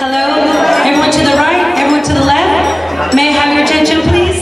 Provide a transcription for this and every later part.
Hello? Everyone to the right? Everyone to the left? May I have your attention, please?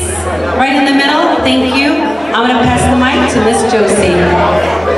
Right in the middle? Thank you. I'm going to pass the mic to Miss Josie.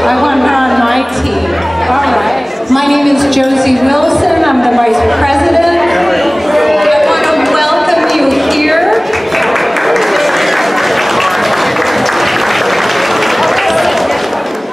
I want her on my team. All right. My name is Josie Wilson. I'm the Vice President. I want to welcome you here.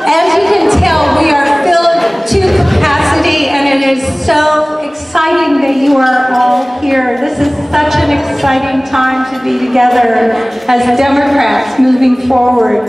As you can tell, we are filled to capacity and it is so are all here. This is such an exciting time to be together as Democrats moving forward.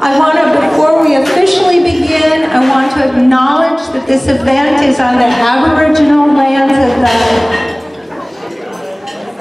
I want to, before we officially begin, I want to acknowledge that this event is on the Aboriginal lands of the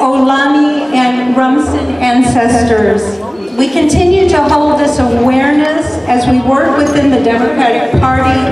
Ohlone and Rumsen ancestors. We continue to hold this awareness as we work within the Democratic Party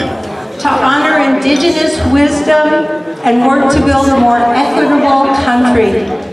to honor indigenous wisdom and work to build a more equitable country.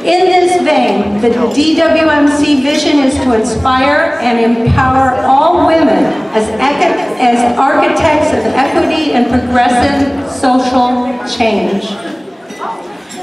In this vein, the DWMC vision is to inspire and empower all women as, as architects of equity and progressive social change.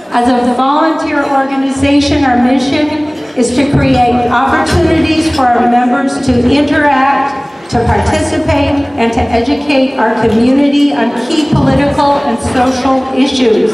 As a volunteer organization, our mission is to create opportunities for our members to interact, to participate, and to educate our community on key political and social issues.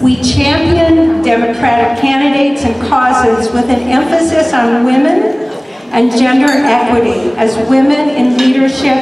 We champion Democratic candidates and causes with an emphasis on women and gender equity, as women in leadership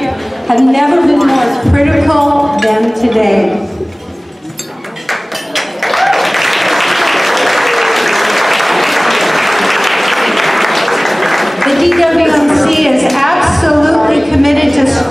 have never been more critical than today.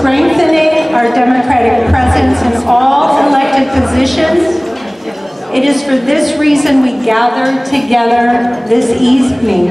Strengthening our Democratic presence in all elected positions it is for this reason we gather together this evening.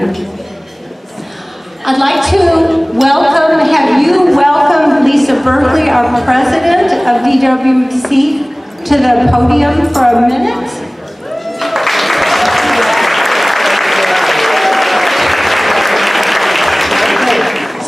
I'd like to welcome, have you welcome Lisa Berkeley, our president of DWMC, to the podium for a minute.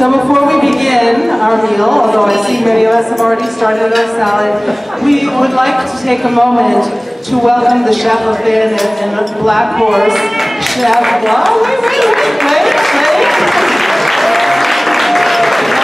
So before we begin our meal, although I see many of us have already started our salad, we would like to take a moment to welcome the chef of Bayonet and the Black Horse, Chef, oh, wait, wait, wait, wait, wait.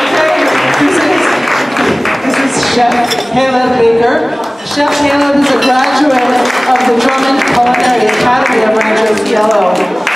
Okay, this is, this is Chef Caleb Baker. Chef Caleb is a graduate of the Drummond Culinary Academy of Rancho Cielo.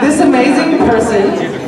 This amazing person,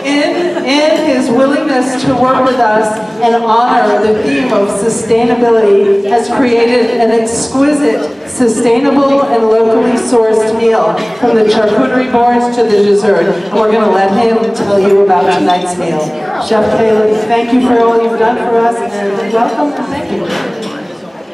in, in his willingness to work with us and honor the theme of sustainability, has created an exquisite, sustainable, and locally sourced meal, from the charcuterie boards to the dessert. And we're going to let him tell you about tonight's meal. Chef Caleb, thank you for all you've done for us, and welcome and thank you.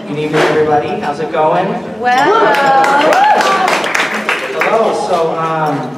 Good evening, everybody. How's it going? Well. Hello. So, um,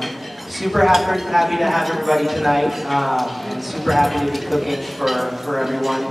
super happy, happy to have everybody tonight, um, and super happy to be cooking for, for everyone.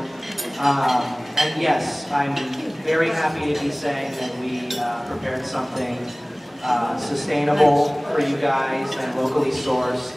Um, and yes, I'm very happy to be saying that we uh, prepared something uh, sustainable for you guys and locally sourced,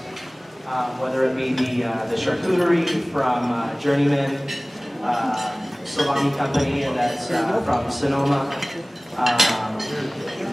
um, whether it be the, uh, the charcuterie from uh, Journeyman uh, Salami Company, and that's uh, from Sonoma.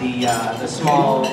The, the small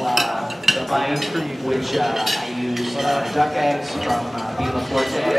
which uh, I use uh, duck eggs from uh, Villa Forte.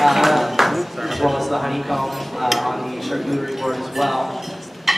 Uh, as well as the honeycomb uh, on the charcuterie board as well.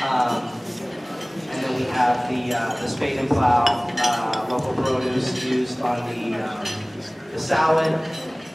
Um, and then we have the, uh, the spade and plow, uh, local produce used on the, the salad,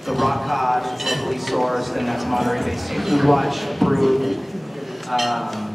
the rock cod, locally sourced, and that's Monterey Bay Seafood Watch approved. Um,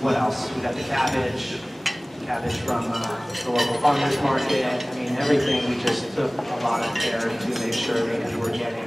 what else? We got the cabbage, cabbage from uh, the local farmers market. I mean, everything we just took a lot of care to make sure that we were getting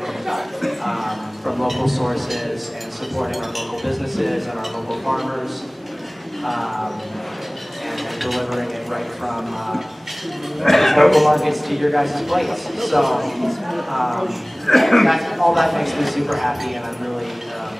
um, from local sources and supporting our local businesses and our local farmers. Um, and, and, delivering it right from uh, local markets to your guys' plates. So um, that, all that makes me super happy, and I'm really um,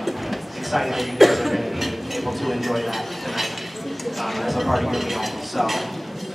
excited that you guys are going to be able to enjoy that tonight. um, as a part of your meal. So,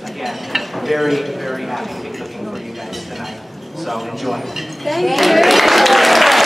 again, very, very happy to be cooking for you guys tonight. So enjoy. Thank you.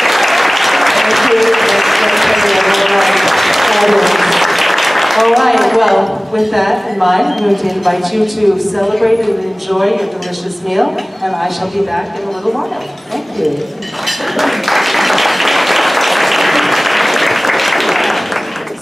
All right, well, with that in mind, I'm going to invite you to celebrate and enjoy your delicious meal, and I shall be back in a little while. Thank you.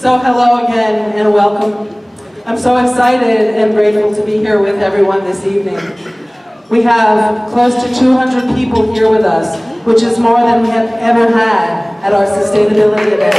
So hello again and welcome. I'm so excited and grateful to be here with everyone this evening. We have close to 200 people here with us, which is more than we have ever had at our sustainability event.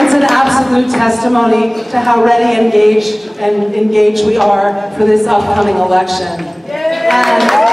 It's, an absolute testimony to how ready, engaged, and engaged we are for this upcoming election. And,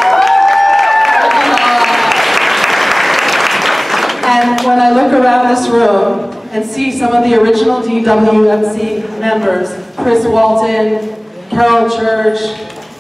when I look around this room and see some of the original DWMC members, Chris Walton, Carol Church,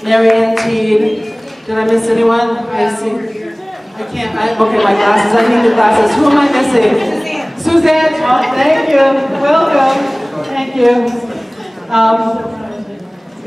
Marianne Teed, did I miss anyone? I see. I can't, I, okay, my glasses, I need the glasses. Who am I missing? Suzanne, oh, thank you, welcome, thank you. Um,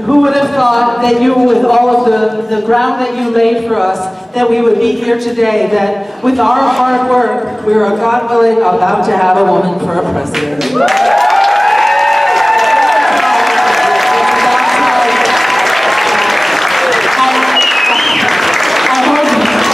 who would have thought that you, with all of the, the ground that you laid for us, that we would be here today, that with our hard work, we are, God willing, about to have a woman for a president.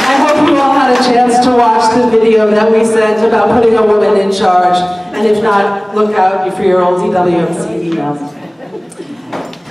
I hope, you all had a chance to watch the video that we sent about putting a woman in charge. And if not, look out for your old DWMC emails.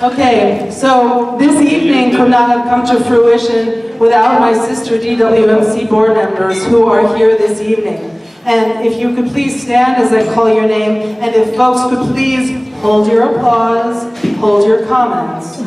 Okay, so this evening could not have come to fruition without my sister DWMC board members who are here this evening. And if you could please stand as I call your name, and if folks could please hold your applause, hold your comments.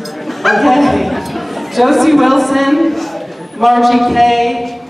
Okay? Josie Wilson, Margie Kay,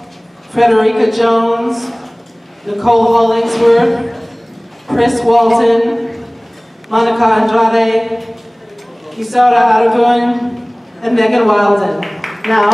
Frederica Jones, Nicole Hollingsworth, Chris Walton, Monica Andrade, Isara Aragon, and Megan Wilden. Now,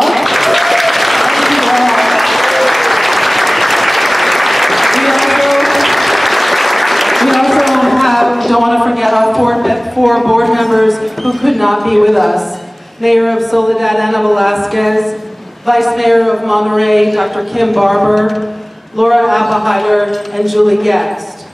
we also, don't want to forget our four, four board members who could not be with us. Mayor of Soledad, Ana Velasquez, Vice Mayor of Monterey, Dr. Kim Barber, Laura Appelheider, and Julie Guest.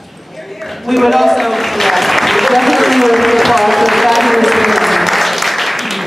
We would also, yes, applause.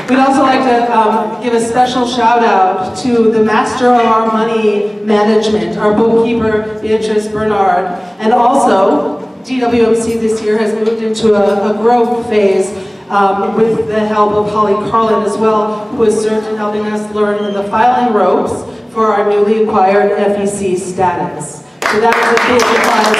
We'd also like to um, give a special shout out to the master of our money management, our bookkeeper, Beatrice Bernard, and also DWMC this year has moved into a, a growth phase um, with the help of Holly Carlin as well, who has served in helping us learn the filing ropes for our newly acquired FEC status. So that was a big milestone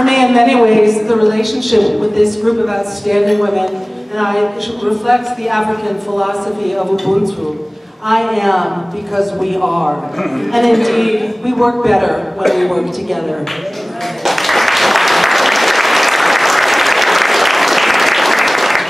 for me, in many ways, the relationship with this group of outstanding women and I reflects the African philosophy of Ubuntu. I am because we are. And indeed, we work better when we work together.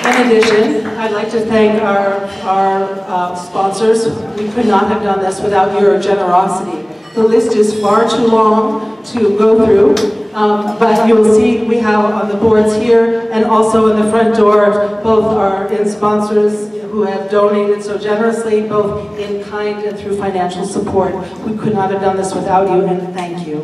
In addition, I'd like to thank our, our uh, sponsors. We could not have done this without your generosity. The list is far too long to go through, um, but you will see we have on the boards here and also in the front door, both our in sponsors who have donated so generously, both in kind and through financial support. We could not have done this without you, and thank you.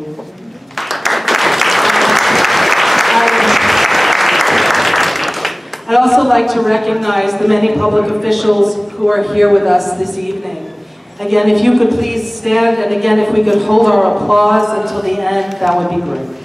I'd also like to recognize the many public officials who are here with us this evening. Again, if you could please stand, and again, if we could hold our applause until the end, that would be great.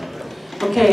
Okay,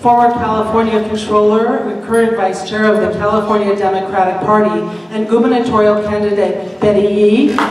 former California Controller, current Vice Chair of the California Democratic Party, and gubernatorial candidate Betty Yee. I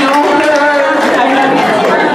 know. Urge, I know,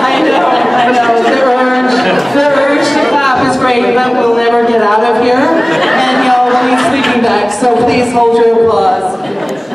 I know, I know, the urge, the urge to clap is great, but we'll never get out of here, and y'all will be sleeping back, so please hold your applause.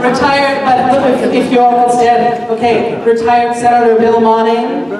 Retired, but if, if you all can stand, okay, retired Senator Bill Monning.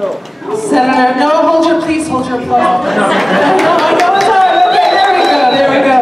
Senator, no, hold your, please hold your applause. No, I okay, there we go, there we go.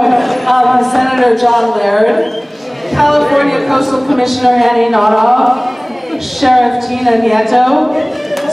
Um, Senator John Laird, California Coastal Commissioner Annie Notthoff, Sheriff Tina Nieto,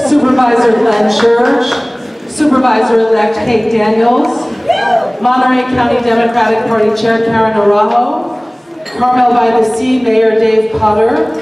Supervisor Glenn Church, Supervisor-elect Kate Daniels, Monterey County Democratic Party Chair Karen Araujo, Carmel by the Sea Mayor Dave Potter,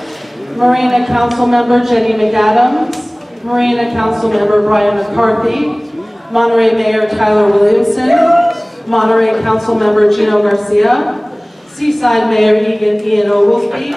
Marina Council Member Jenny McAdams, Marina Council Member Brian McCarthy, Monterey Mayor Tyler Williamson, Monterey Council Member Gino Garcia, Seaside Mayor Egan Ian Oglesby,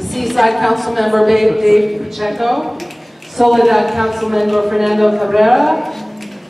Seaside Council Member Dave Pacheco, Soledad Council Member Fernando Cabrera,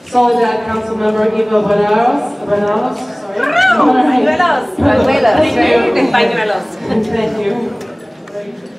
Soledad Council Member Eva Banaros, Banaros, sorry. Pañuelos, pañuelos, Thank you. Thank you.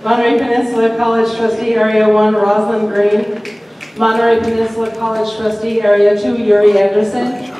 Monterey Peninsula College Trustee Area 1, Rosalind Green. Monterey Peninsula College Trustee Area 2, Yuri Anderson.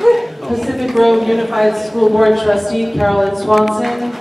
Pacific Grove Unified School Board Trustee Carolyn Swanson.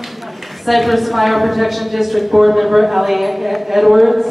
Cypress Fire Protection District Board Member Ali Edwards.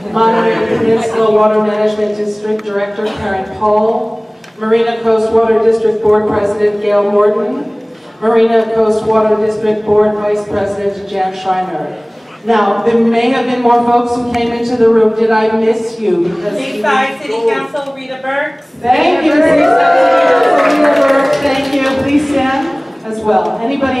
Monterey Peninsula Water Management District Director Karen Paul. Marina Coast Water District Board President Gail Morton. Marina Coast Water District Board Vice President Jan Shriner. Now, there may have been more folks who came into the room. Did I miss you? Because you- Seaside City Council, Rita Burks. Thank you, Seaside Rita Burke. Thank you. Please stand as well. Anybody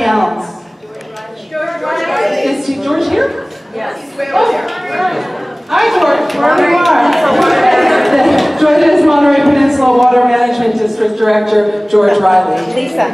else? Is George here? Yes. Oh, hi, George, wherever you are. George is Monterey Peninsula Water Management District Director, George Riley. Lisa,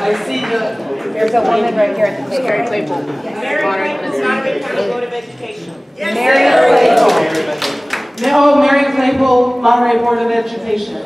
I see the, there's a woman right here at the table. Mary Claypool. Mary Claypool, Nottaway County Board of Education. Mary Claypool. oh, Mary Claypool, Monterey Board of Education.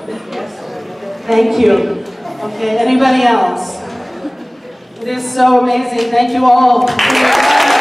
Thank you. Okay, anybody else? It is so amazing. Thank you all. for your time.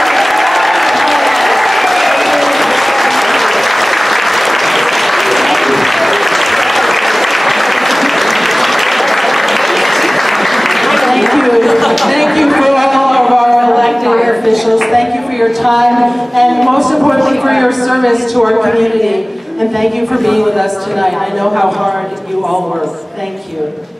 Thank you. Thank you for all of our elected officials. Thank you for your time and most importantly for your service to our community. And thank you for being with us tonight. I know how hard you all work. Thank you.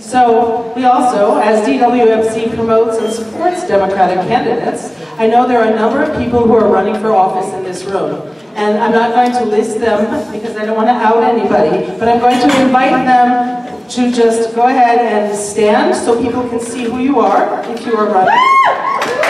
So we also, as DWMC promotes and supports Democratic candidates, I know there are a number of people who are running for office in this room. And I'm not going to list them because I don't want to out anybody, but I'm going to invite them to just go ahead and stand so people can see who you are if you are running.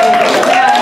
And now-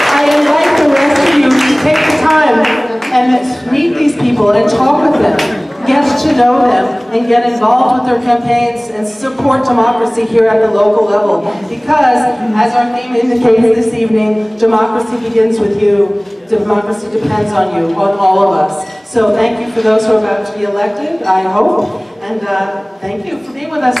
I invite the rest of you to take the time and meet these people and talk with them, get to know them, and get involved with their campaigns and support democracy here at the local level. Because, as our theme indicates this evening, democracy begins with you. Democracy depends on you, on all of us. So thank you for those who are about to be elected, I hope, and uh, thank you for being with us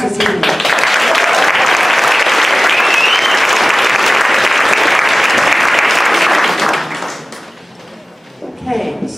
this evening.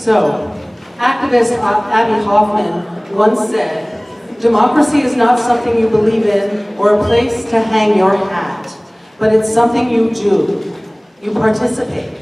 So activist Abby Hoffman once said, democracy is not something you believe in or a place to hang your hat, but it's something you do. You participate.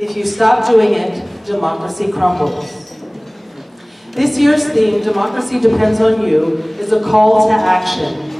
If you stop doing it, democracy crumbles. This year's theme, Democracy Depends on You, is a call to action.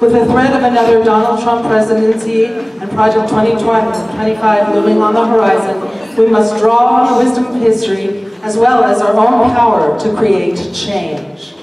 With the threat of another Donald Trump presidency and Project 2025 looming on the horizon, we must draw on the wisdom of history as well as our own power to create change.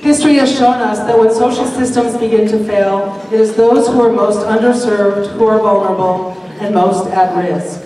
History has shown us that when social systems begin to fail, it is those who are most underserved, who are vulnerable, and most at risk.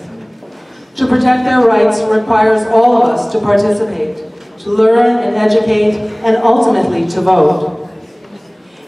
To protect their rights requires all of us to participate, to learn and educate, and ultimately to vote.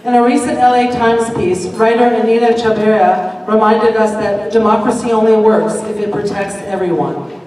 In a recent LA Times piece, writer Anita Chabria reminded us that democracy only works if it protects everyone.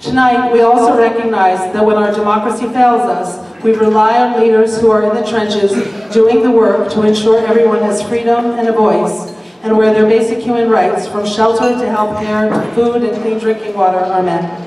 Tonight, we also recognize that when our democracy fails us, we rely on leaders who are in the trenches doing the work to ensure everyone has freedom and a voice, and where their basic human rights, from shelter to health care to food and clean drinking water, are met.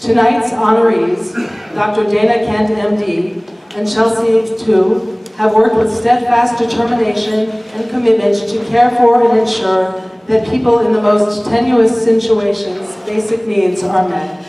Tonight's honorees, Dr. Dana Kent, MD, and Chelsea Tu, have worked with steadfast determination and commitment to care for and ensure that people in the most tenuous situations' basic needs are met.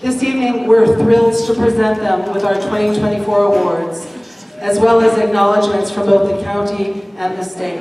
This evening, we're thrilled to present them with our 2024 awards, as well as acknowledgements from both the county and the state.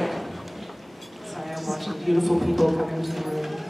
Sorry, I'm watching beautiful people come into the room.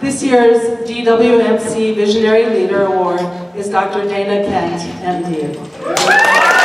This year's DWMC Visionary Leader Award is Dr. Dana Kent, MD.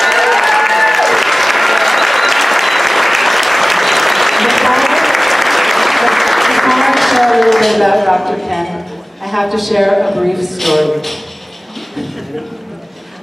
Share a little bit about Dr. Kent, I have to share a brief story.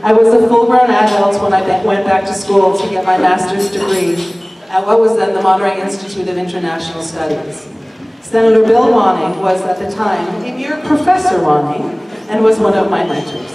I was a full-grown adult when I went back to school to get my master's degree at what was then the Monterey Institute of International Studies. Senator Bill Monning was at the time a mere Professor Monning and was one of my mentors.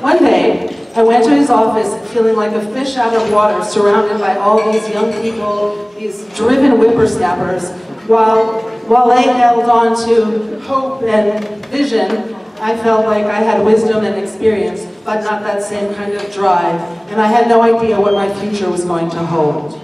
One day, I went to his office feeling like a fish out of water, surrounded by all these young people, these driven whippersnappers, while, while they held on to hope and vision, I felt like I had wisdom and experience, but not that same kind of drive, and I had no idea what my future was going to hold.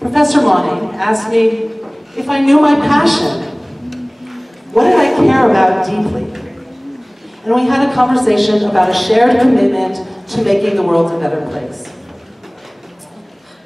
Professor Monning asked me if I knew my passion. What did I care about deeply? And we had a conversation about a shared commitment to making the world a better place.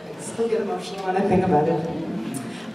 I still get emotional when I think about it.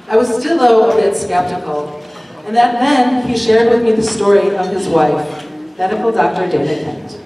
I was still, though, a bit skeptical. And that then he shared with me the story of his wife, medical doctor Dana Kent.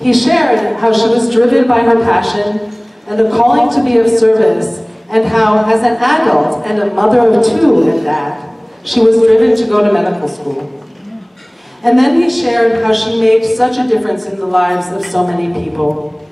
He shared how she was driven by her passion and the calling to be of service, and how, as an adult and a mother of two at that, she was driven to go to medical school. And then he shared how she made such a difference in the lives of so many people,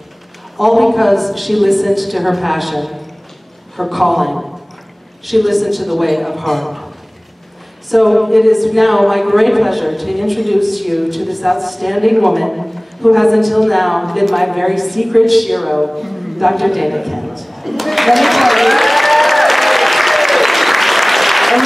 all because she listened to her passion, her calling. She listened to the way of heart. So it is now my great pleasure to introduce you to this outstanding woman who has until now been my very secret shero, Dr. Dana Kent. Let me tell you, and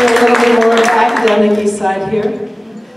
a little bit more academic side here.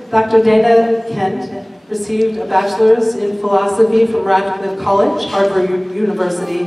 Dr. Dana Kent received a bachelor's in philosophy from Radcliffe College, Harvard University,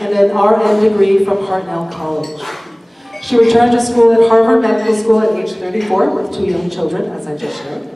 and an RN degree from Hartnell College. She returned to school at Harvard Medical School at age 34 with two young children, as I just shared.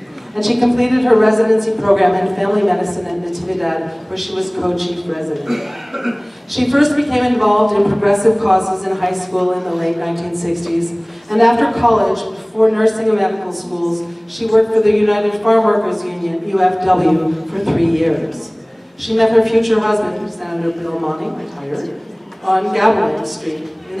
And she completed her residency program in family medicine at Natividad, where she was co-chief resident. She first became involved in progressive causes in high school in the late 1960s, and after college, before nursing and medical schools, she worked for the United Farm Workers Union, UFW, for three years. She met her future husband, Senator Bill Monning, retired, on Gabilan Street in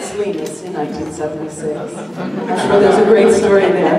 Salinas in 1976. I'm sure there's a great story there.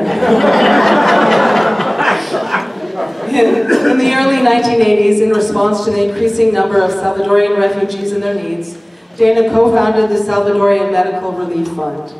In, in the early 1980s, in response to the increasing number of Salvadorian refugees and their needs, Dana co-founded the Salvadorian Medical Relief Fund.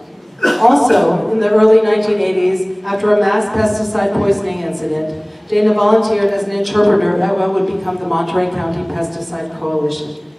Also, in the early 1980s, after a mass pesticide poisoning incident, Dana volunteered as an interpreter at what would become the Monterey County Pesticide Coalition.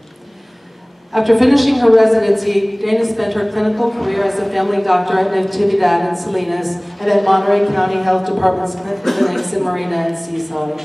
After finishing her residency, Dana spent her clinical career as a family doctor at Natividad and Salinas and at Monterey County Health Department's clinics in Marina and Seaside.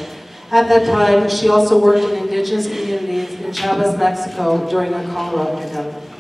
At that time, she also worked in indigenous communities in Chiapas, Mexico during the cholera epidemic.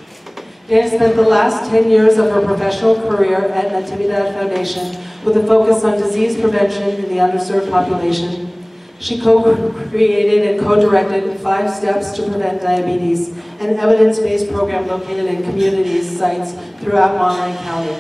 Dana spent the last 10 years of her professional career at Natividad Foundation with a focus on disease prevention in the underserved population. She co-created and co-directed Five Steps to Prevent Diabetes, an evidence-based program located in community sites throughout Monterey County.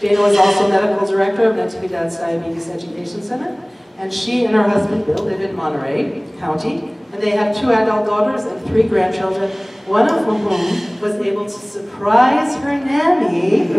Dana was also medical director of Natividad's Diabetes Education Center, and she and her husband Bill live in Monterey County, and they have two adult daughters and three grandchildren, one of whom was able to surprise her nanny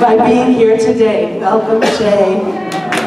by being here today. Welcome, Shay.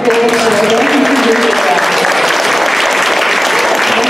Thank you for being.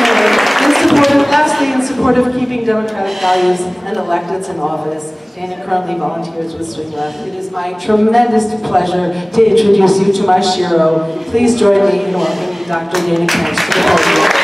Uh, in support of, lastly, in support of keeping democratic values and electeds in office, Dana currently volunteers with Swing Left. It is my tremendous pleasure to introduce you to my Shero. Please join me in welcoming Dr. Dana Kent to the podium.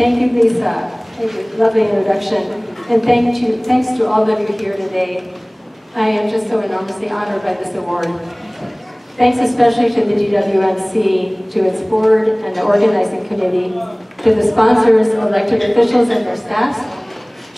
Thank you, Lisa. Thank you. Lovely introduction. And thank you, thanks to all of you here today. I am just so enormously honored by this award. Thanks especially to the DWMC, to its board and the organizing committee, to the sponsors, elected officials and their staffs,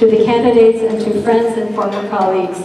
to the candidates and to friends and former colleagues.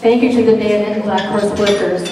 Thank you to the Bayonet and Black Horse workers,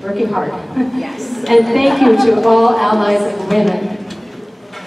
working hard. Yes. and thank you to all allies of women.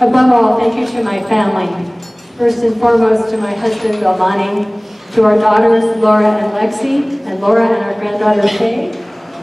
Above all, thank you to my family. First and foremost to my husband, Bill Monning, to our daughters, Laura and Lexi, and Laura and our granddaughter, Shay,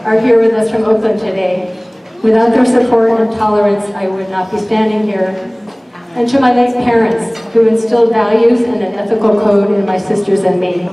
are here with us from Oakland today. Without their support and tolerance, I would not be standing here. And to my late parents, who instilled values and an ethical code in my sisters and me.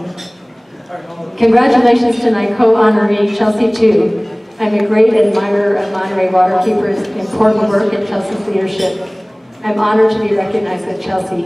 Congratulations to my co-honoree, Chelsea Tu. I'm a great admirer of Monterey Waterkeeper's important work and Chelsea's leadership. I'm honored to be recognized with Chelsea.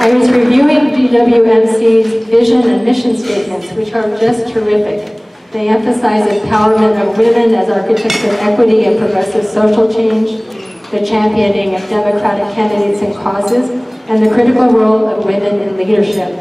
I was reviewing DWMC's vision and mission statements, which are just terrific. They emphasize empowerment of women as architects of equity and progressive social change, the championing of democratic candidates and causes, and the critical role of women in leadership.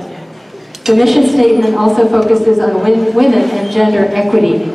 The mission statement also focuses on women and gender equity.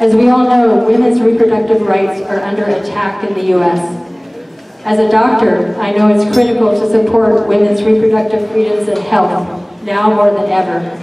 As we all know, women's reproductive rights are under attack in the U.S. As a doctor, I know it's critical to support women's reproductive freedoms and health, now more than ever.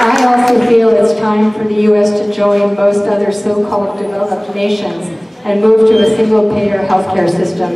I also feel it's time for the U.S. to join most other so-called developed nations and move to a single-payer healthcare system.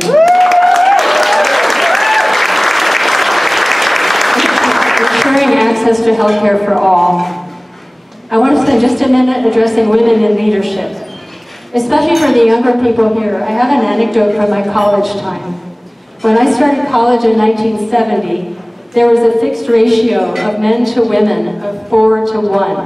Access to healthcare for all. I want to spend just a minute addressing women in leadership. Especially for the younger people here, I have an anecdote from my college time. When I started college in 1970, there was a fixed ratio of men to women of four to one.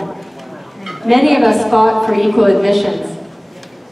Many of us fought for equal admissions.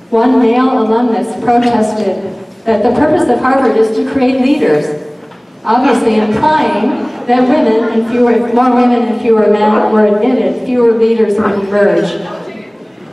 One male alumnus protested that the purpose of Harvard is to create leaders, obviously implying that women and fewer, more women and fewer men were admitted, fewer leaders would emerge.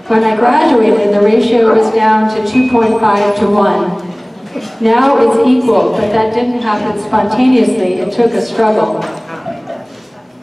When I graduated, the ratio was down to 2.5 to 1. Now it's equal, but that didn't happen spontaneously. It took a struggle.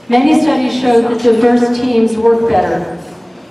Many studies show that diverse teams work better.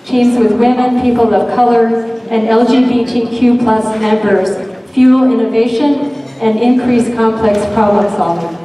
Teams with women, people of color, and LGBTQ plus members fuel innovation and increase complex problem solving.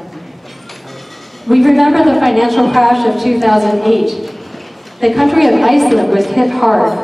We remember the financial crash of 2008. The country of Iceland was hit hard,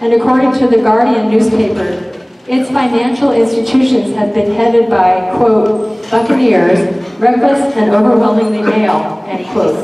and according to the Guardian newspaper, its financial institutions have been headed by, quote, buccaneers, reckless and overwhelmingly male, end quote.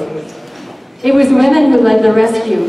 It was women who led the rescue,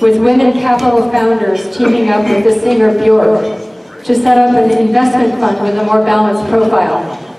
with women capital founders teaming up with the singer Björk to set up an investment fund with a more balanced profile.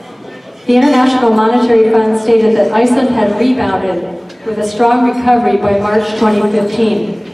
The International Monetary Fund stated that Iceland had rebounded with a strong recovery by March 2015.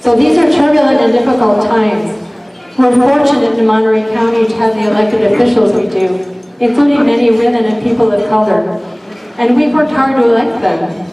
So these are turbulent and difficult times. We're fortunate in Monterey County to have the elected officials we do, including many women and people of color. And we've worked hard to elect them.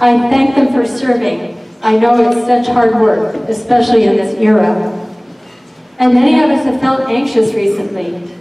I thank them for serving. I know it's such hard work, especially in this era. And many of us have felt anxious recently,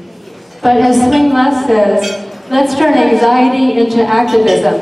but as Swing says, let's turn anxiety into activism.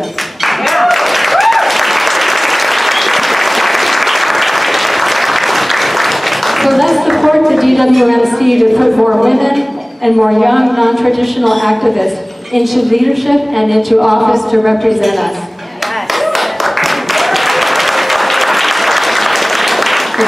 So let's support the DWMC to put more women and more young, non-traditional activists into leadership and into office to represent us.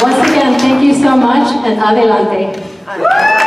once again, thank you so much and adelante.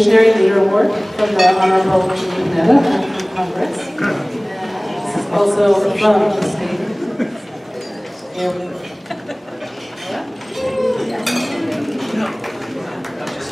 Visionary Leader Award from the Honorable Jimmy Panetta from Congress. also from the state.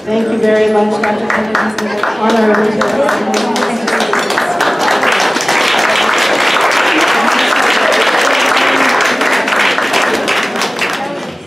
Thank you very much, Dr. Kennedy. It's an honor to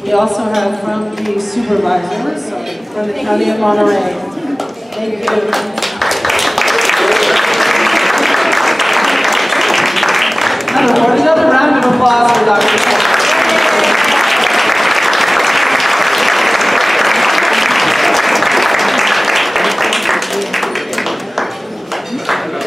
We also have from the supervisors, from the county of Monterey. Thank you. Another another round of applause for Dr.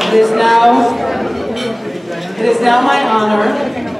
It is now, it is now my honor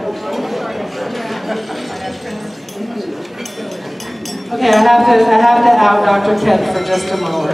Okay, I have to, I have to out Dr. Kent for just a moment.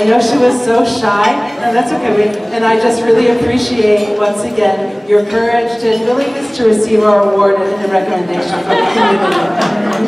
I know she was so shy, and that's okay, and I just really appreciate, once again, your courage and willingness to receive our award and the recommendation from the community.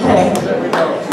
Okay.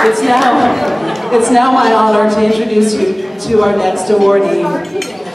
It's now, it's now my honor to introduce you to our next awardee,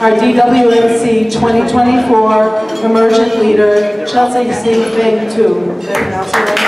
our DWMC 2024 Emergent Leader, Chelsea Hsin-Feng Tu.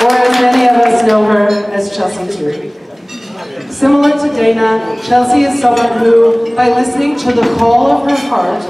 Or as many of us know her as Chelsea Turi. Similar to Dana, Chelsea is someone who, by listening to the call of her heart,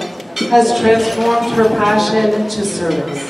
has transformed her passion to service.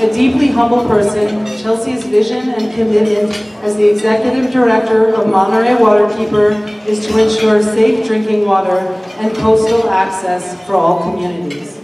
A deeply humble person, Chelsea's vision and commitment as the executive director of Monterey Waterkeeper is to ensure safe drinking water and coastal access for all communities.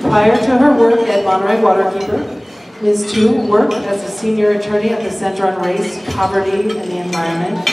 Prior to her work at Monterey Waterkeeper, Ms. Tu worked as a senior attorney at the Center on Race, Poverty, and the Environment.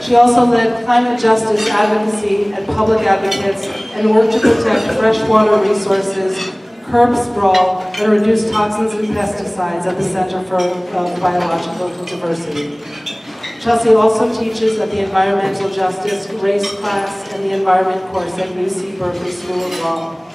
She also led climate justice advocacy at Public Advocates and worked to protect freshwater resources, curb sprawl, and reduce toxins and pesticides at the Center for uh, Biological Diversity. Chelsea also teaches at the Environmental Justice Race class and the Environment course at UC Berkeley School of Law.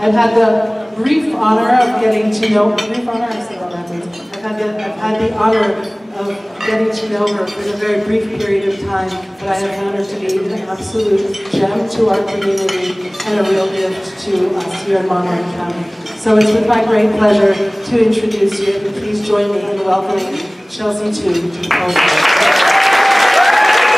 I've had the brief honor of getting to know, brief honor, I say what that means. I've had the, I've had the honor of getting to know her for a very brief period of time, but I have found her to be an absolute gem to our community and a real gift to us here in Monterey County. So it's with my great pleasure to introduce you, and please join me in welcoming Chelsea Tu to the podium.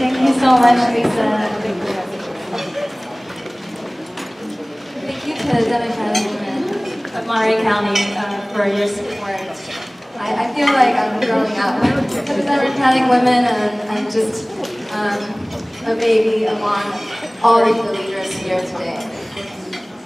Thank you much, Lisa. Thank you to the Democratic of Monterey County uh, for your support. I, I feel like I'm growing up with Democratic women and I'm just um, a baby among all of the leaders here today.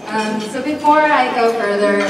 Um, so before I go further,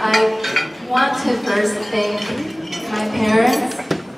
I want to first thank my parents,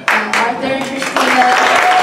uh, Arthur and Christina.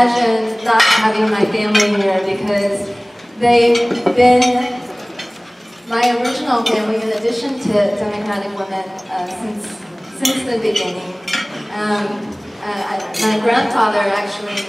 Imagine not having my family here because they've been my original family in addition to Democratic Women uh, since since the beginning. Um, uh, I, my grandfather actually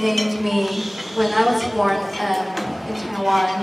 named me when I was born um, in Taiwan.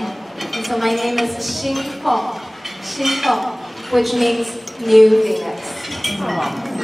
And so my name is Xing Feng, Xing Feng, which means New Phoenix.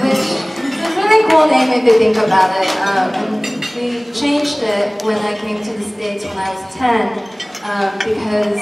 Which is a really cool name if you think about it. Um, we changed it when I came to the States when I was 10 um, because,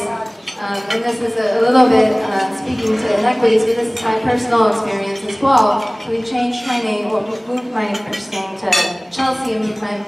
um, and this is a, little bit uh, speaking to inequities, but this is my personal experience as well. So we changed my name, or moved my first name to Chelsea and moved my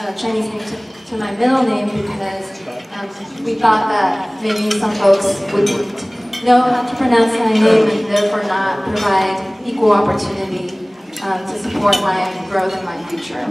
uh, Chinese name to, to my middle name because um, we thought that maybe some folks wouldn't know how to pronounce my name and therefore not provide equal opportunity um, to support my growth and my future.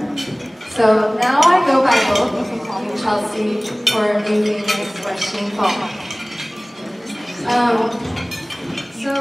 So now I go by both. You can call me Chelsea or or Xing Feng. Um, so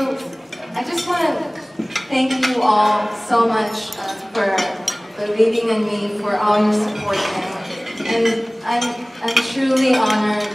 I just want to thank you all so much uh, for believing in me, for all your support. And, and I'm, I'm truly honored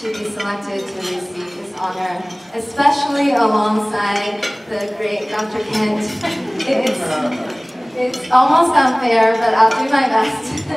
to be selected to receive this honor, especially alongside the great Dr. Kent. It's, it's almost unfair, but I'll do my best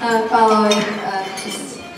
uh, following uh,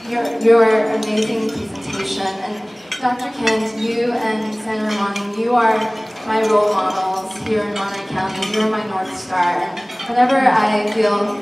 your, your amazing presentation. And Dr. Kent, you and Senator Monning, you are my role models here in Monterey County. You're my North Star. And whenever I feel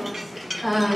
um,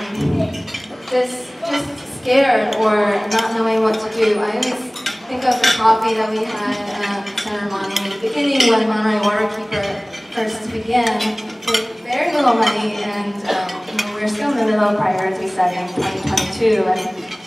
just, just scared or not knowing what to do, I always think of the coffee that we had at um, Senator Monning in the beginning when Monterey Waterkeeper first began with very little money and um, you know, we're still in the middle of priority setting 2022 and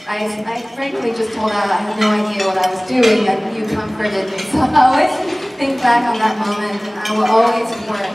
I, I frankly just told out I had no idea what I was doing and you comforted me. So I always think back on that moment and I will always work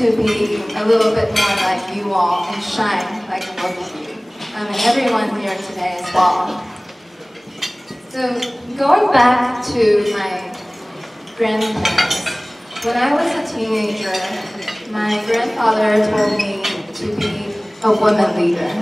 to be a little bit more like you all and shine like of you. Um, and everyone here today as well. So going back to my grandparents, when I was a teenager, my grandfather told me to be a woman leader.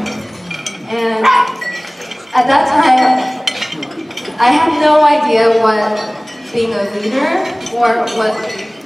And at that time, I had no idea what being a leader or what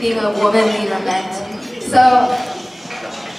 being a woman leader meant. So,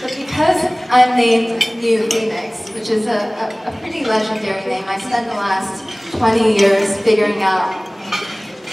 but because I'm named New Phoenix, which is a, a, a pretty legendary name, I spent the last 20 years figuring out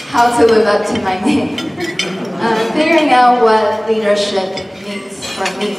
how to live up to my name. Uh, figuring out what leadership means for me.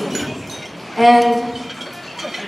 And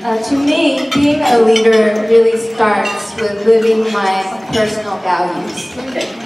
uh, to me, being a leader really starts with living my personal values.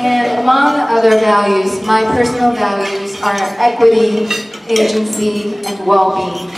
And among other values, my personal values are equity, agency, and well-being.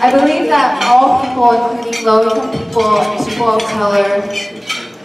I believe that all people, including low-income people and people of color,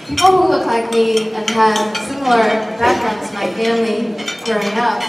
people who look like me and have similar backgrounds, my family growing up,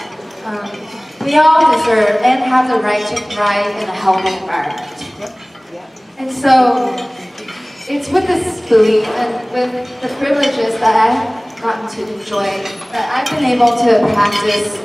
um, we all deserve and have the right to thrive in a healthy environment. And so it's with this belief and with the privileges that I've gotten to enjoy that I've been able to practice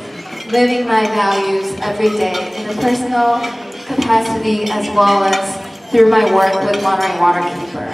living my values every day in a personal capacity as well as through my work with Monterey Waterkeeper.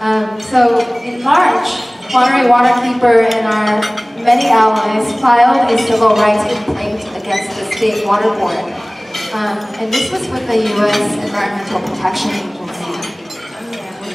Um, so in March, Monterey Waterkeeper and our many allies filed a civil rights complaint against the State Water Board um, and this was with the U.S. Environmental Protection Agency.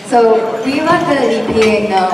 So we let the EPA know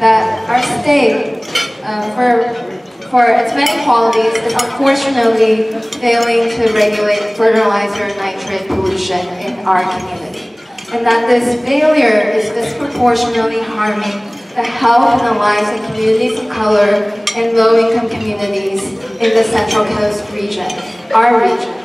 that our state, uh, for, for its many qualities, is unfortunately failing to regulate fertilizer nitrate pollution in our community. And that this failure is disproportionately harming the health and the lives of communities of color and low-income communities in the Central Coast region, our region.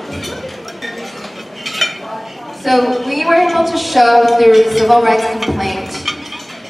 So we were able to show through civil rights complaint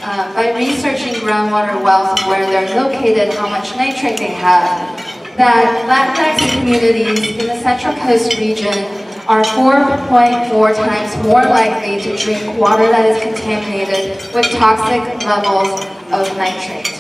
uh, by researching groundwater wells where they're located, how much nitrate they have, that Latinx communities in the Central Coast region are 4.4 times more likely to drink water that is contaminated with toxic levels of nitrate.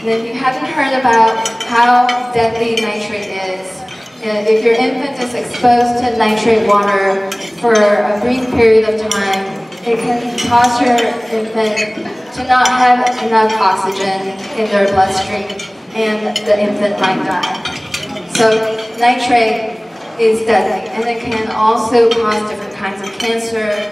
And if you haven't heard about how deadly nitrate is, if your infant is exposed to nitrate water for a brief period of time, it can cause your infant to not have enough oxygen in their bloodstream and the infant might die. So nitrate is deadly and it can also cause different kinds of cancer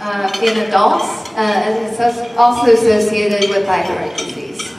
uh, in adults uh, and it's also associated with thyroid disease.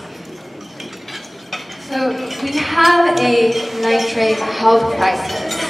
So we have a nitrate health crisis,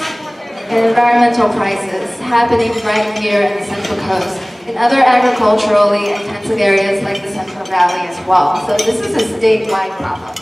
an environmental crisis happening right here in the Central Coast, in other agriculturally intensive areas like the Central Valley as well. So this is a statewide problem.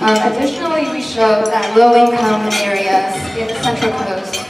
Um, additionally, we show that low-income areas in the Central Coast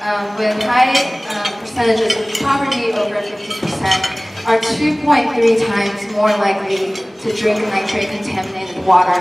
um, with high uh, percentages of poverty, over 50%, are 2.3 times more likely to drink nitrate-contaminated water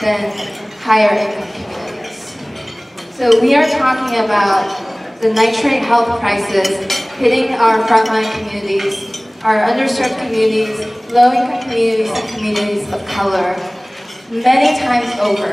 than higher income communities. So we are talking about the nitrate health crisis hitting our frontline communities, our underserved communities, low-income communities, and communities of color, many times over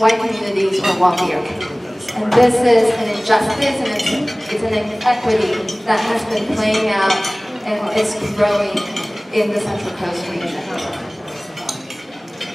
white communities or wealthier communities. And this is an injustice and it's, an inequity that has been playing out and it's growing in the Central Coast region.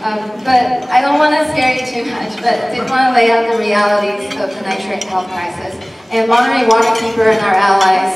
Um, but I don't want to scare you too much, but did want to lay out the realities of the nitrate health crisis. And Monterey Waterkeeper and our allies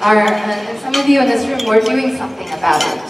are, and some of you in this room, we're doing something about it.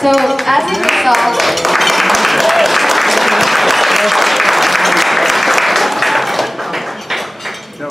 So as a result,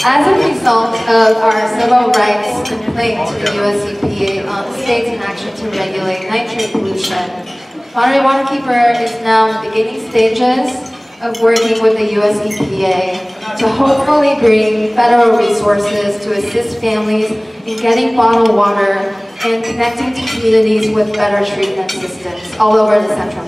As a result of our civil rights complaint to the US EPA on states in action to regulate nitrate pollution, Monterey Waterkeeper is now in the beginning stages of working with the US EPA to hopefully bring federal resources to assist families in getting bottled water and connecting to communities with better treatment systems all over the Central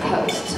Coast.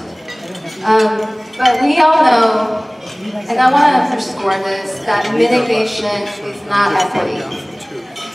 Um, but we all know and I want to underscore this, that mitigation is not equity.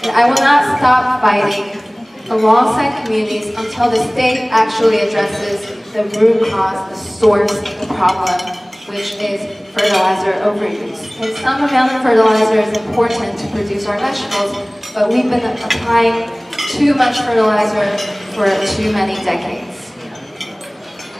And I will not stop fighting alongside communities until the state actually addresses the root cause, the source of the problem, which is fertilizer overuse. And some amount of fertilizer is important to produce our vegetables, but we've been applying too much fertilizer for too many decades.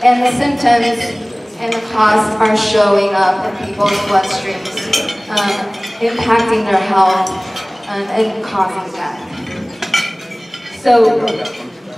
And the symptoms and the costs are showing up in people's bloodstreams, um, impacting their health um, and causing death. So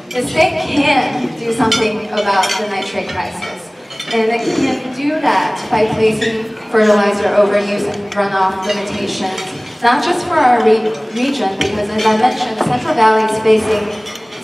the state can do something about the nitrate crisis. And it can do that by placing fertilizer overuse and runoff limitations, not just for our re region, because as I mentioned, Central Valley is facing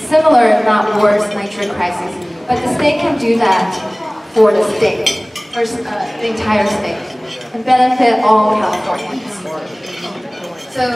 similar, if not worse, nitrate crisis. But the state can do that for the state, for uh, the entire state, and benefit all Californians. So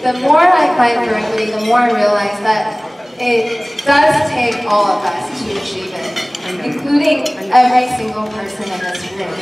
the more I fight for equity, the more I realize that it does take all of us to achieve it, including every single person in this room.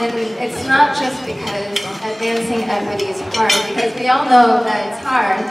And it's not just because advancing equity is hard, because we all know that it's hard.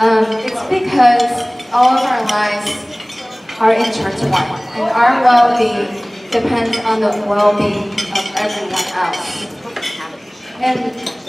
Um, it's because all of our lives are intertwined, and our well-being depends on the well-being of everyone else. And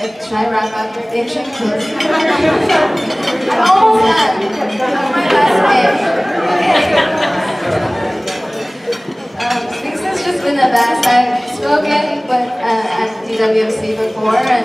uh, should I wrap up your ancient I'm almost done. My last. Um, this has just been the best. I've spoken with, uh, at DWC before, and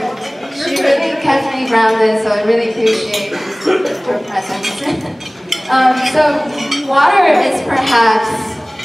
she really kept me grounded, so I really appreciate her presence. um, so water is perhaps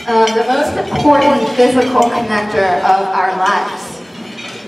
um, the most important physical connector of our lives.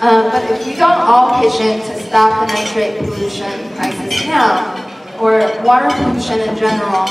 Um, but if we don't all pitch in to stop the nitrate pollution crisis now, or water pollution in general,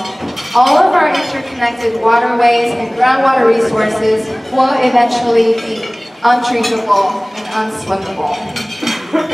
all of our interconnected waterways and groundwater resources will eventually be untreatable and unswimmable.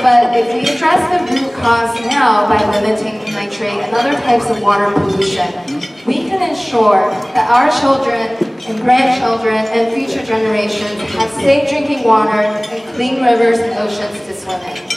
But if we address the root cause now by limiting nitrate and other types of water pollution, we can ensure that our children and grandchildren and future generations have safe drinking water and clean rivers and oceans to swim in.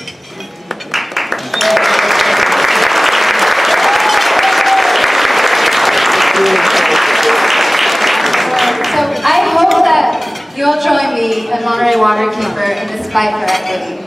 So I hope that you'll join me and Monterey Waterkeeper in this fight for equity.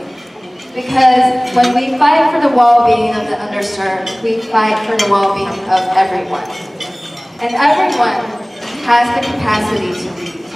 Because when we fight for the well-being of the underserved, we fight for the well-being of everyone. And everyone has the capacity to lead.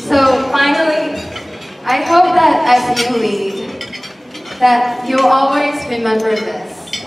So finally, I hope that as you lead, that you'll always remember this.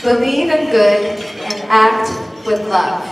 Believe in good and act with love.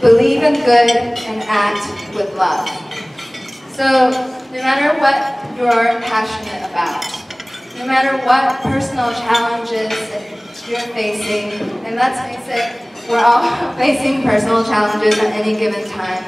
Believe in good and act with love. So no matter what you're passionate about, no matter what personal challenges you're facing, and let's face it, we're all facing personal challenges at any given time.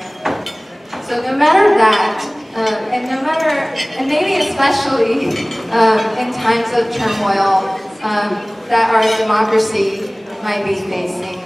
So no matter that, um, and no matter, and maybe especially um, in times of turmoil um, that our democracy might be facing,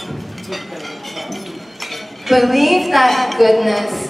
believe that goodness,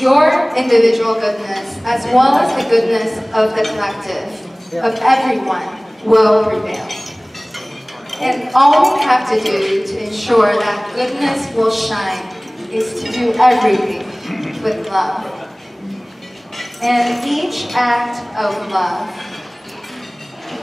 your individual goodness, as well as the goodness of the collective, of everyone, will prevail. And all we have to do to ensure that goodness will shine is to do everything with love. And each act of love,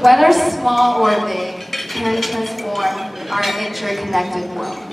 whether small or big, can transform our interconnected world.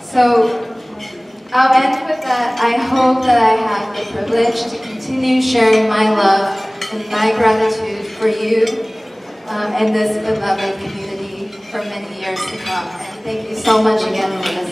So I'll end with that. I hope that I have the privilege to continue sharing my love and my gratitude for you um, and this beloved community for many years to come. And thank you so much again for this.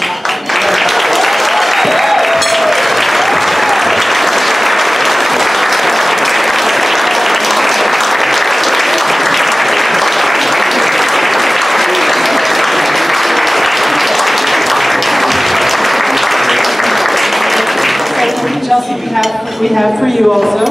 Chelsea, we have, we have for you also.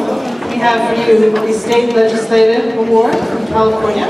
We have for you the State Legislative Award California.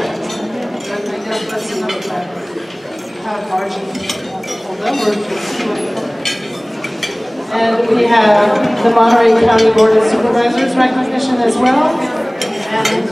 And we have the Monterey County Board of Supervisors recognition as well. And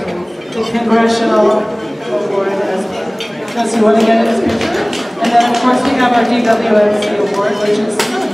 the Congressional Award as well. Chelsea, you want to get in this picture? And then, of course, we have our DWMC Award, which is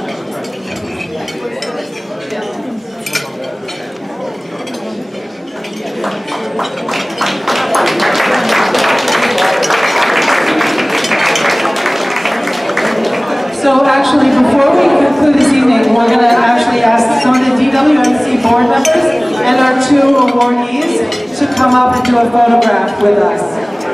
So actually, before we conclude this evening, we're going to actually ask some of the DWMC board members and our two awardees to come up and do a photograph with us.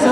So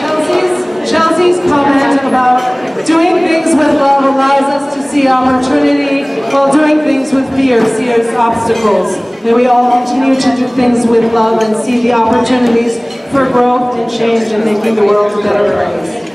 Chelsea's, Chelsea's comment about doing things with love allows us to see opportunity, while doing things with fear sees obstacles. May we all continue to do things with love and see the opportunities for growth and change and making the world a better place.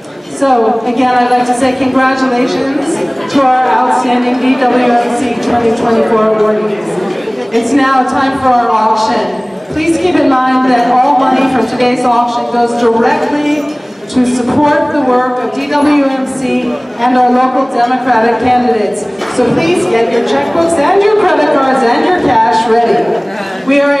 So, again, I'd like to say congratulations to our outstanding DWMC 2024 awardees. It's now time for our auction. Please keep in mind that all money from today's auction goes directly to support the work of DWMC and our local Democratic candidates. So please get your checkbooks and your credit cards and your cash ready. We are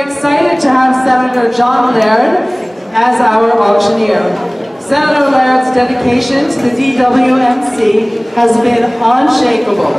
excited to have Senator John Laird as our auctioneer. Senator Laird's dedication to the DWMC has been unshakable.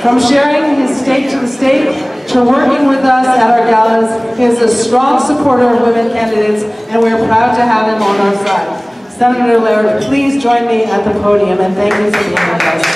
From sharing his state to the state to working with us at our galas, he is a strong supporter of women candidates and we're proud to have him on our side. Senator Laird, please join me at the podium and thank you for being with us.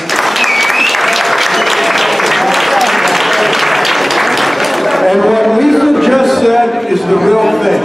And what Lisa just said is the real thing.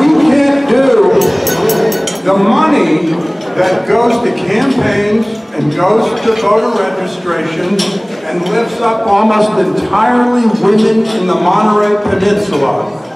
We can't do the money that goes to campaigns and goes to voter registration and lifts up almost entirely women in the Monterey Peninsula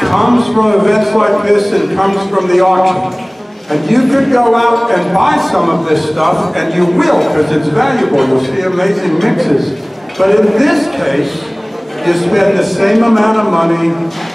comes from events like this and comes from the auction. And you could go out and buy some of this stuff, and you will, because it's valuable. You'll see amazing mixes. But in this case, you spend the same amount of money,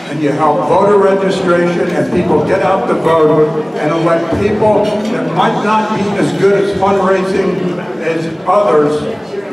and you help voter registration, and people get out to vote, and elect people that might not be as good as fundraising as others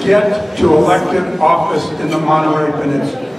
get to elected office in the Monterey Peninsula.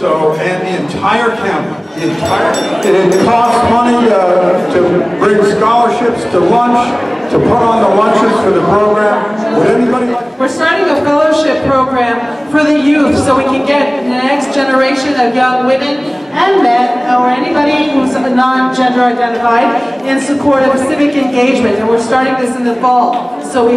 So, and the entire county, the entire, it costs money uh, to bring scholarships to lunch, to put on the lunches for the program. Would anybody like? We're starting a fellowship program for the youth so we can get the next generation of young women and men uh, or anybody who's non-gender identified in support of civic engagement. And we're starting this in the fall. So we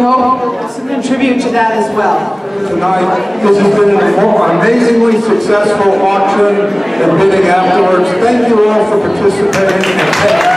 hope to contribute to that as well. tonight. This has been an amazingly successful auction and bidding afterwards. Thank you all for participating. and thank-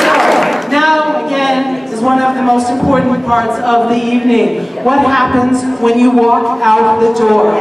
So, now, again, is one of the most important parts of the evening. What happens when you walk out the door?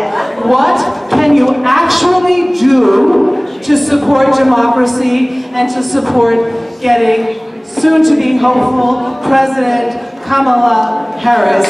What can you actually do to support democracy and to support getting soon-to-be hopeful President Kamala Harris?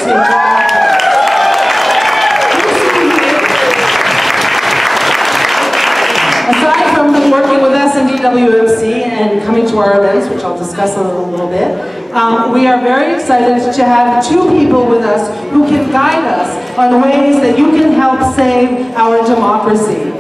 Aside from working with us in DWMC and coming to our events, which I'll discuss a little bit, um, we are very excited to have two people with us who can guide us on ways that you can help save our democracy.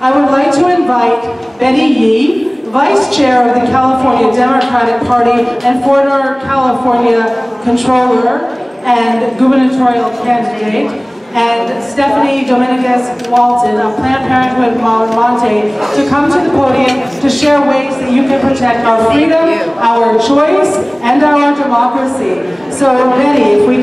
I would like to invite Betty Yee, Vice Chair of the California Democratic Party and former California Controller and gubernatorial candidate, and Stephanie Dominguez Walton of Planned Parenthood Monte to come to the podium to share ways that you can protect our freedom, our choice, and our democracy. So Betty, if we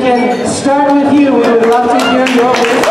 can start with you, we would love to hear your wisdom.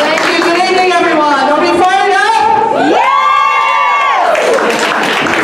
Thank you. Good evening, everyone. Are we fired up? Yeah!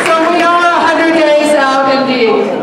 So we are 100 days out indeed.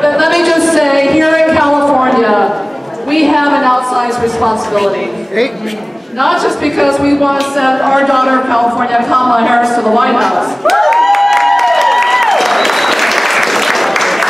But let me just say, here in California, we have an outsized responsibility. Not just because we want to send our daughter of California, Kamala Harris, to the White House.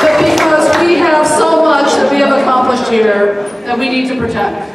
But because we have so much that we have accomplished here that we need to protect.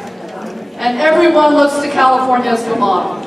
And everyone looks to California as the model.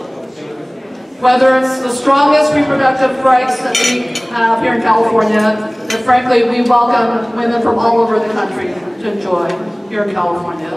Whether it's the strongest reproductive rights that we have here in California, that frankly we welcome women from all over the country to enjoy here in California.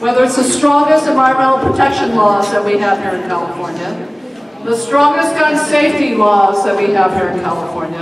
Whether it's the strongest environmental protection laws that we have here in California, the strongest gun safety laws that we have here in California,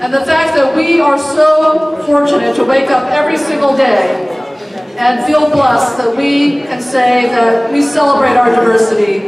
and the fact that we are so fortunate to wake up every single day and feel blessed that we can say that we celebrate our diversity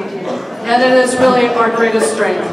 and it is really our greatest strength.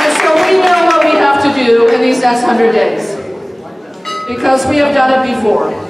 And so we know what we have to do in these next hundred days because we have done it before.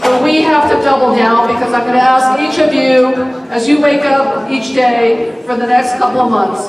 But we have to double down because I'm going to ask each of you, as you wake up each day for the next couple of months,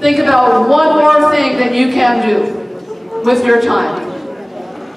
think about one more thing that you can do with your time.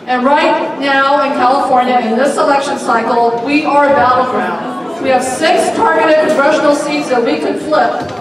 And right now in California, in this election cycle, we are a battleground. We have six targeted congressional seats that we can flip.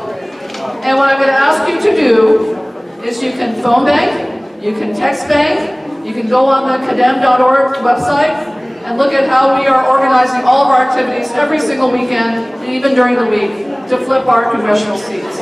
And what I'm going to ask you to do is you can phone bank, you can text bank, you can go on the cadem.org website and look at how we are organizing all of our activities every single weekend, and even during the week, to flip our congressional seats.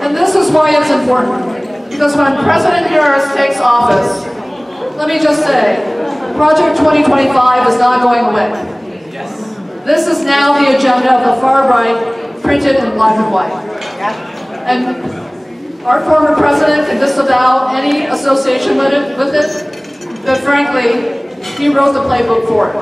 And this is why it's important. Because when President Harris takes office, let me just say, Project 2025 is not going away. This is now the agenda of the far right, printed in black and white. And our former president can disavow any association with it, with it, but frankly, he wrote the playbook for it.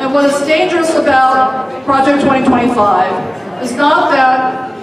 And what is dangerous about Project 2025 is not that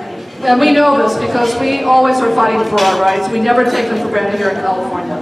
and we know this because we always are fighting for our rights. We never take them for granted here in California.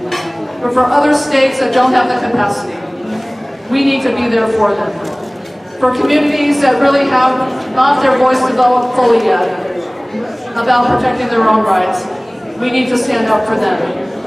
But for other states that don't have the capacity, we need to be there for them. For communities that really have not their voice developed fully yet about protecting their own rights, we need to stand up for them.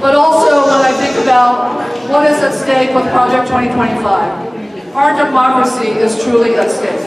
But also when I think about what is at stake with Project 2025, our democracy is truly at stake.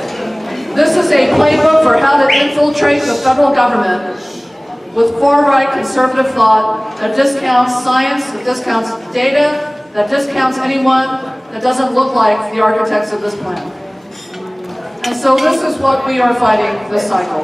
This is a playbook for how to infiltrate the federal government with far-right conservative thought that discounts science, that discounts data, that discounts anyone that doesn't look like the architects of this plan. And so this is what we are fighting this cycle.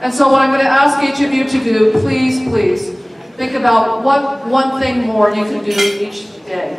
And so what I'm going to ask each of you to do, please, please, think about what one thing more you can do each day.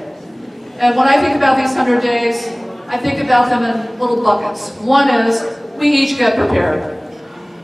And when I think about these 100 days, I think about them in little buckets. One is, we each get prepared.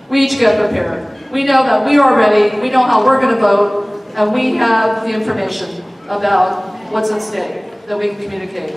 We each get prepared. We know that we are ready, we know how we're going to vote, and we have the information about what's at stake that we can communicate.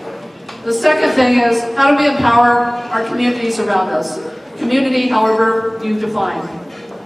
The second thing is, how do we empower our communities around us? Community, however you define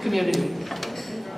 community.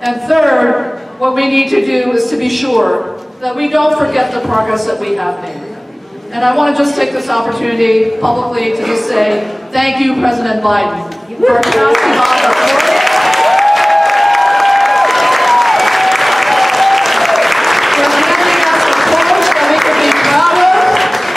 And third, what we need to do is to be sure that we don't forget the progress that we have made. And I want to just take this opportunity publicly to just say thank you, President Biden, for passing on the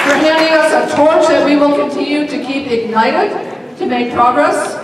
for handing us a torch that we will continue to keep ignited to make progress,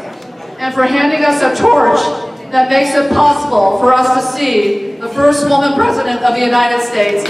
and for handing us a torch that makes it possible for us to see the first woman president of the United States.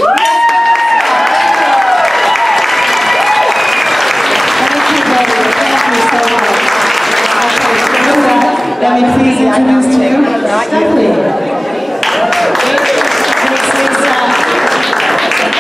Let me please introduce to you Stephanie.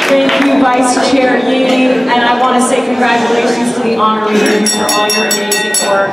Thank you, Vice Chair Yee, and I want to say congratulations to the honorees for all your amazing work.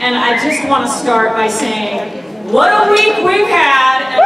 And I just want to start by saying, what a week we've had. And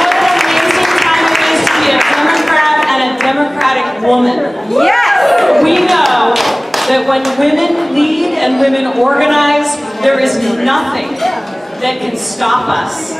what an amazing time it is to be a Democrat and a Democratic woman. Yes! We know that when women lead and women organize, there is nothing that can stop us.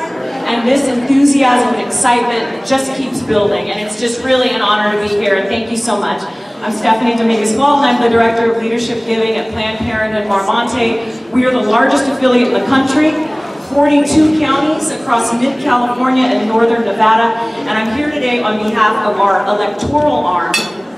And this enthusiasm and excitement just keeps building. And it's just really an honor to be here. And thank you so much. I'm Stephanie Dominguez Wall, and I'm the Director of Leadership Giving at Planned Parenthood Mar Monte. We are the largest affiliate in the country, 42 counties across mid-California and northern Nevada, and I'm here today on behalf of our electoral arm,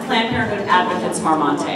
Planned Parenthood Advocates Mar Monte.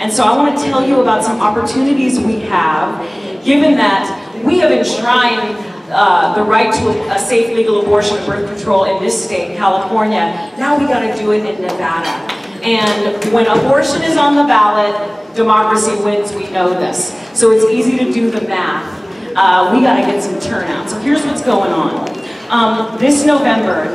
And so I want to tell you about some opportunities we have, given that we have enshrined uh, the right to a, safe legal abortion and birth control in this state, California. Now we got to do it in Nevada. And when abortion is on the ballot, democracy wins, we know this. So it's easy to do the math. Uh, we got to get some turnout. So here's what's going on. Um, this November,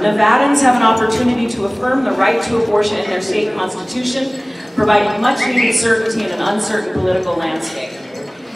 Nevadans have an opportunity to affirm the right to abortion in their state constitution, providing much needed certainty in an uncertain political landscape.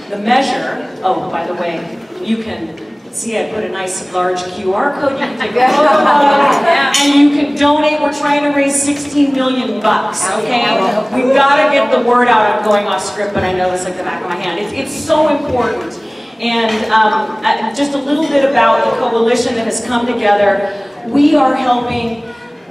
The measure, oh, by the way, you can see I put a nice large QR code, you can take a photo of it, and you can donate. We're trying to raise 16 million bucks, okay? We've got to get the word out. I'm going off script, but I know this like the back of my hand. It's, it's so important. And um, uh, just a little bit about the coalition that has come together. We are helping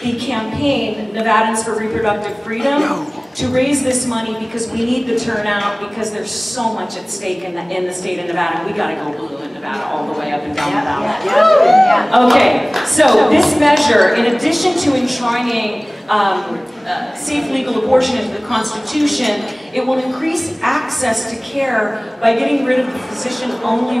the campaign, Nevadans for Reproductive Freedom, to raise this money because we need the turnout because there's so much at stake in the, in the state of Nevada. We gotta go blue in Nevada all the way up and down the ballot. Okay, so this measure, in addition to enshrining um, uh, safe legal abortion into the Constitution, it will increase access to care by getting rid of the physician-only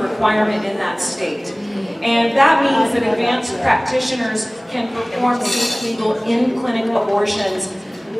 requirement in that state. And that means that advanced practitioners can perform safe legal in-clinic abortions,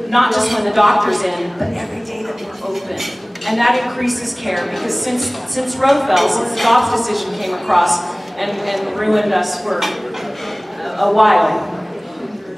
not just when the doctor's in, but every day that we're open. And that increases care because since, since Roe fell, since the Dobbs decision came across and, and ruined us for a, a while,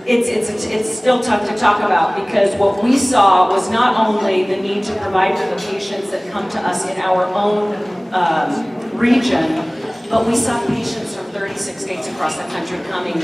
it's, it's, it's still tough to talk about because what we saw was not only the need to provide for the patients that come to us in our own um, region, but we saw patients from 36 states across the country coming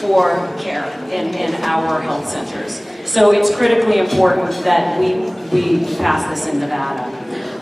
for care in, in our health centers. So it's critically important that we, we pass this in Nevada.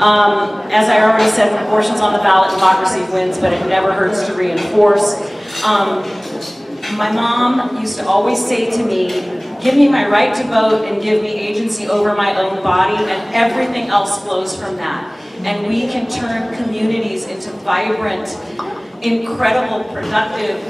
Um, as I already said, abortion's on the ballot, democracy wins, but it never hurts to reinforce. Um, my mom used to always say to me, give me my right to vote and give me agency over my own body, and everything else flows from that. And we can turn communities into vibrant, incredible, productive,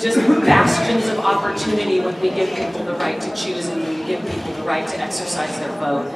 just bastions of opportunity when we give people the right to choose and we give people the right to exercise their vote.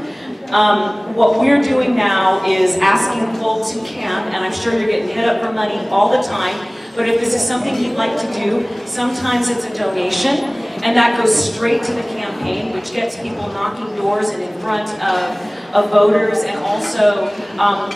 Um, what we're doing now is asking folks who can, and I'm sure you're getting hit up for money all the time, but if this is something you'd like to do, sometimes it's a donation, and that goes straight to the campaign, which gets people knocking doors and in front of, of voters, and also um,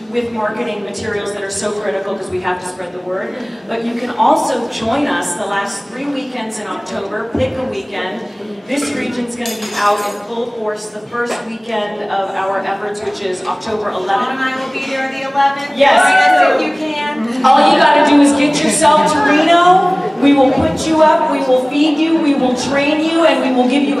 with marketing materials that are so critical because we have to spread the word. But you can also join us the last three weekends in October, pick a weekend. This region's going to be out in full force the first weekend of our efforts, which is October 11th. And I will be there the 11th. Yes. Join us if you can. All you gotta do is get yourself to Reno. We will put you up, we will feed you, we will train you, and we will give you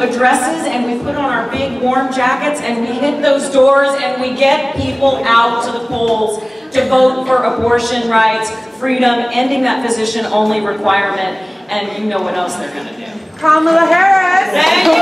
addresses, and we put on our big warm jackets, and we hit those doors, and we get people out to the polls to vote for abortion rights, freedom, ending that physician-only requirement, and you know what else they're gonna do. Kamala Harris. There you. You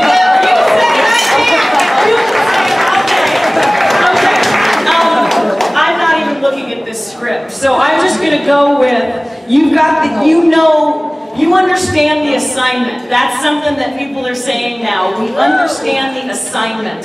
say it. You say. Okay. Okay. Um, I'm not even looking at this script, so I'm just gonna go with, you've got the, you know, you understand the assignment. That's something that people are saying now. We understand the assignment.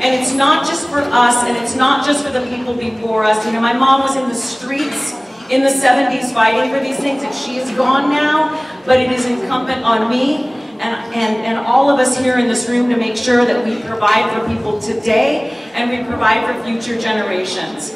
And it's not just for us, and it's not just for the people before us. You know, my mom was in the streets in the 70s fighting for these things, and she is gone now, but it is incumbent on me and, and, and all of us here in this room to make sure that we provide for people today and we provide for future generations.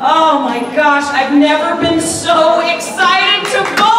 Oh my gosh, I've never been so excited to vote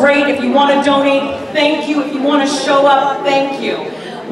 great. If you want to donate, thank you. If you want to show up, thank you.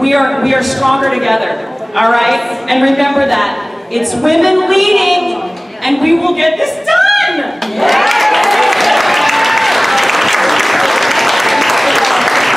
We are, we are stronger together, all right? And remember that It's women leading, and we will get this done.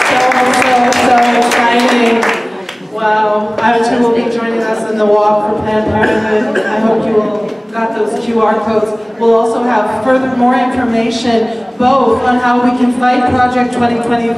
So, so, so exciting. Wow. I too will be joining us in the walk for Planned Parenthood. I hope you all got those QR codes. We'll also have further more information both on how we can fight Project 2025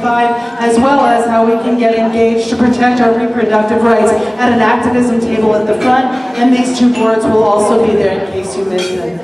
as well as how we can get engaged to protect our reproductive rights at an activism table at the front. And these two boards will also be there in case you missed them.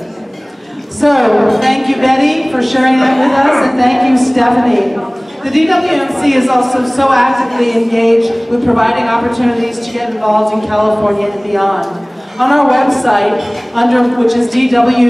So, thank you Betty for sharing that with us and thank you Stephanie. The DWMC is also so actively engaged with providing opportunities to get involved in California and beyond. On our website, under which is dw-mc.org,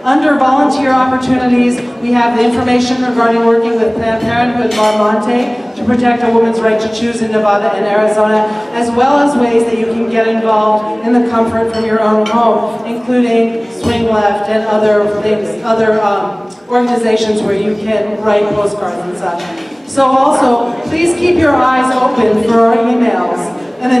under volunteer opportunities, we have the information regarding working with Planned Parenthood Mar Monte to protect a woman's right to choose in Nevada and Arizona, as well as ways that you can get involved in the comfort from your own home, including Swing Left and other things, other um, organizations where you can write postcards and such. So also, please keep your eyes open for our emails. In the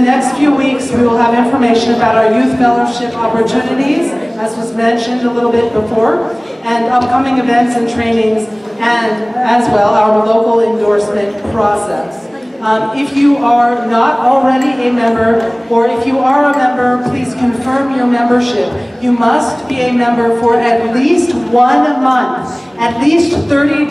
next few weeks, we will have information about our youth fellowship opportunities, as was mentioned a little bit before, and upcoming events and trainings, and as well, our local endorsement process. Um, if you are not already a member, or if you are a member, please confirm your membership. You must be a member for at least one month, at least 30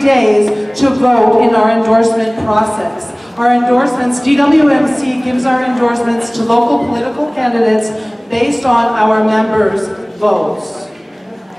days to vote in our endorsement process. Our endorsements, DWMC gives our endorsements to local political candidates based on our members' votes.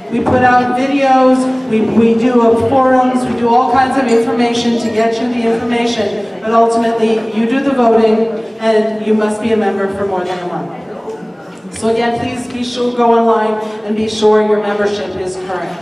We put out videos, we, we do forums, we do all kinds of information to get you the information, but ultimately you do the voting and you must be a member for more than a month. So again, please be sure, go online and be sure your membership is current.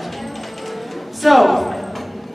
So,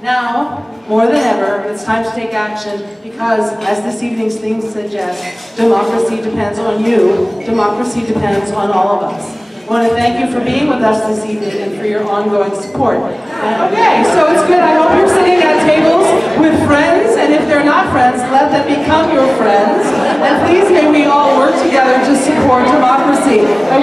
now, more than ever, it's time to take action because, as this evening's theme suggests, democracy depends on you, democracy depends on all of us. I want to thank you for being with us this evening and for your ongoing support. Okay, so it's good. I hope you're sitting at tables with friends, and if they're not friends, let them become your friends. And please may we all work together to support democracy. I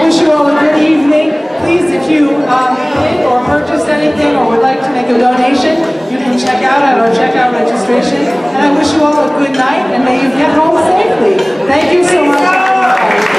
wish you all a good evening. Please, if you um, did or purchased anything or would like to make a donation, you can check out at our checkout registration. And I wish you all a good night, and may you get home safely. Thank you so much.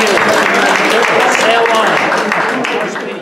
thank you.